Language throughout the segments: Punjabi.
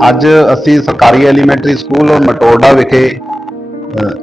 ਅੱਜ ਅਸੀਂ ਸਰਕਾਰੀ ਐਲੀਮੈਂਟਰੀ ਸਕੂਲ ਮਟੋੜਾ ਵਿਖੇ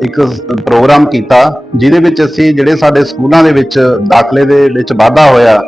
ਇੱਕ ਪ੍ਰੋਗਰਾਮ ਕੀਤਾ, ਜਿਹਦੇ ਵਿੱਚ ਅਸੀਂ ਜਿਹੜੇ ਸਾਡੇ ਸਕੂਲਾਂ ਦੇ ਵਿੱਚ ਦਾਖਲੇ ਦੇ ਵਿੱਚ ਵਾਧਾ ਹੋਇਆ,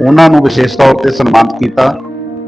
ਉਹਨਾਂ ਨੂੰ ਵਿਸ਼ੇਸ਼ ਤੌਰ ਤੇ ਸਨਮਾਨਿਤ ਕੀਤਾ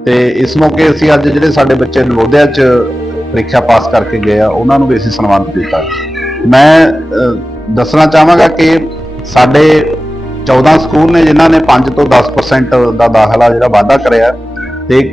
ਤੇ ਇਸ ਮੌਕੇ ਅਸੀਂ ਅੱਜ ਜਿਹੜੇ ਸਾਡੇ ਬੱਚੇ ਨਵੋਦਿਆ 'ਚ ਪ੍ਰੀਖਿਆ ਪਾਸ ਕਰਕੇ ਗਏ ਆ, ਉਹਨਾਂ ਨੂੰ ਵੀ ਅਸੀਂ ਸਨਮਾਨਿਤ ਕੀਤਾ। ਮੈਂ ਦੱਸਣਾ ਚਾਹਾਂਗਾ ਕਿ ਸਾਡੇ 14 ਸਕੂਲ ਨੇ ਜਿਨ੍ਹਾਂ ਨੇ 5 ਤੋਂ 10% ਦਾ ਦਾਖਲਾ ਜਿਹੜਾ ਵਾਧਾ ਕਰਿਆ, ਤੇ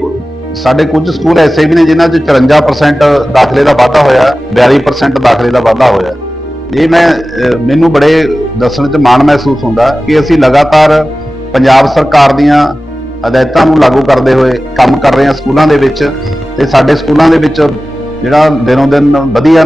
ਸਾਡੇ ਕੁਝ ਸਕੂਲ ਐਸੇ ਵੀ ਨੇ ਜਿਨ੍ਹਾਂ 'ਚ 54% ਦਾਖਲੇ ਦਾ ਵਾਧਾ ਹੋਇਆ 42% ਦਾਖਲੇ ਦਾ ਵਾਧਾ ਹੋਇਆ। ਇਹ ਮੈਂ ਮੈਨੂੰ ਬੜੇ ਦੱਸਣ 'ਚ ਮਾਣ ਮਹਿਸੂਸ ਹੁੰਦਾ ਕਿ ਅਸੀਂ ਲਗਾਤਾਰ ਪੰਜਾਬ ਸਰਕਾਰ ਦੀਆਂ ਹਦਾਇਤਾਂ ਨੂੰ ਲਾਗੂ ਕਰਦੇ ਹੋਏ ਕੰਮ ਕਰ ਰਹੇ ਹਾਂ ਸਕੂਲਾਂ ਦੇ ਵਿੱਚ ਤੇ ਸਾਡੇ ਸਕੂਲਾਂ ਦੇ ਵਿੱਚ ਜਿਹੜਾ ਦਿਨੋਂ ਦਿਨ ਵਧੀਆ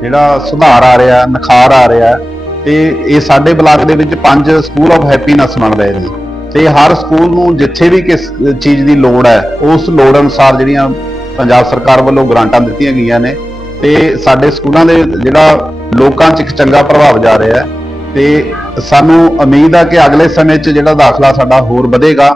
ਜਿਹੜਾ ਸੁਧਾਰ ਆ ਰਿਹਾ, ਨਿਖਾਰ ਆ ਰਿਹਾ ਤੇ ਇਹ ਸਾਡੇ ਬਲਾਕ ਦੇ ਵਿੱਚ ਪੰਜ ਸਕੂਲ ਆਫ ਹੈਪੀਨੈਸ ਬਣ ਰਹੇ ਨੇ। ਤੇ ਹਰ ਸਕੂਲ ਨੂੰ ਜਿੱਥੇ ਵੀ ਕਿਸ ਚੀਜ਼ ਦੀ ਲੋੜ ਹੈ, ਉਸ ਲੋੜ ਅਨੁਸਾਰ ਜਿਹੜੀਆਂ ਪੰਜਾਬ ਸਰਕਾਰ ਵੱਲੋਂ ਗ੍ਰਾਂਟਾਂ ਦਿੱਤੀਆਂ ਗਈਆਂ ਨੇ ਤੇ ਸਾਡੇ ਸਕੂਲਾਂ ਦੇ ਜਿਹੜਾ ਲੋਕਾਂ 'ਚ ਇੱਕ ਚੰਗਾ ਪ੍ਰਭਾਵ ਜਾ ਰਿਹਾ ਹੈ ਤੇ ਸਾਨੂੰ ਉਮੀਦ ਆ ਕਿ ਅਗਲੇ ਸਮੇਂ 'ਚ ਜਿਹੜਾ ਦਾਖਲਾ ਸਾਡਾ ਹੋਰ ਵਧੇਗਾ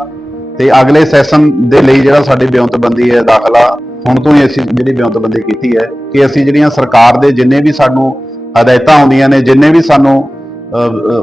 ਤੇ ਅਗਲੇ ਸੈਸ਼ਨ ਦੇ ਲਈ ਜਿਹੜਾ ਸਾਡੀ ਬਿਉਂਤਬੰਦੀ ਹੈ, ਦਾਖਲਾ ਹੁਣ ਤੋਂ ਹੀ ਅਸੀਂ ਜਿਹੜੀ ਬਿਉਂਤਬੰਦੀ ਕੀਤੀ ਹੈ ਕਿ ਅਸੀਂ ਜਿਹੜੀਆਂ ਸਰਕਾਰ ਦੇ ਜਿੰਨੇ ਵੀ ਸਾਨੂੰ ਹਦਾਇਤਾਂ ਆਉਂਦੀਆਂ ਨੇ, ਜਿੰਨੇ ਵੀ ਸਾਨੂੰ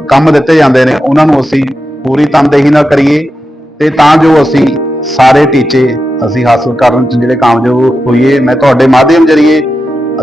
ਕੰਮ ਦਿੱਤੇ ਜਾਂਦੇ ਨੇ, ਉਹਨਾਂ ਨੂੰ ਅਸੀਂ ਪੂਰੀ ਤਨਦੇਹੀ ਨਾਲ ਕਰੀਏ ਤੇ ਤਾਂ ਜੋ ਅਸੀਂ ਸਾਰੇ ਟੀਚੇ ਅਸੀਂ ਹਾਸਲ ਕਰਨ ਚ ਜਿਹੜੇ ਕਾਮਯਾਬ ਹੋਈਏ। ਮੈਂ ਤੁਹਾਡੇ ਮਾਧਿਅਮ ਜਰੀਏ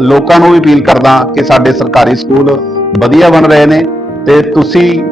ਲੋਕਾਂ ਨੂੰ ਵੀ ਅਪੀਲ ਕਰਦਾ ਕਿ ਸਾਡੇ ਸਰਕਾਰੀ ਸਕੂਲ ਵਧੀਆ ਬਣ ਰਹੇ ਨੇ ਤੇ ਤੁਸੀਂ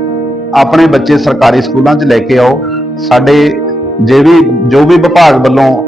ਆਪਣੇ ਬੱਚੇ ਸਰਕਾਰੀ ਸਕੂਲਾਂ 'ਚ ਲੈ ਕੇ ਆਓ। ਸਾਡੇ ਜੇ ਵੀ, ਜੋ ਵੀ ਵਿਭਾਗ ਵੱਲੋਂ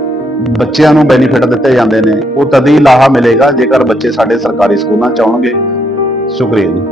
ਬੱਚਿਆਂ ਨੂੰ ਬੈਨੀਫਿਟ ਦਿੱਤੇ ਜਾਂਦੇ ਨੇ, ਉਹ ਤਦ ਹੀ ਲਾਹਾ ਮਿਲੇਗਾ ਜੇਕਰ ਬੱਚੇ ਸਾਡੇ ਸਰਕਾਰੀ ਸਕੂਲਾਂ 'ਚ ਆਉਣਗੇ। ਸ਼ੁਕਰੀਆ ਜੀ।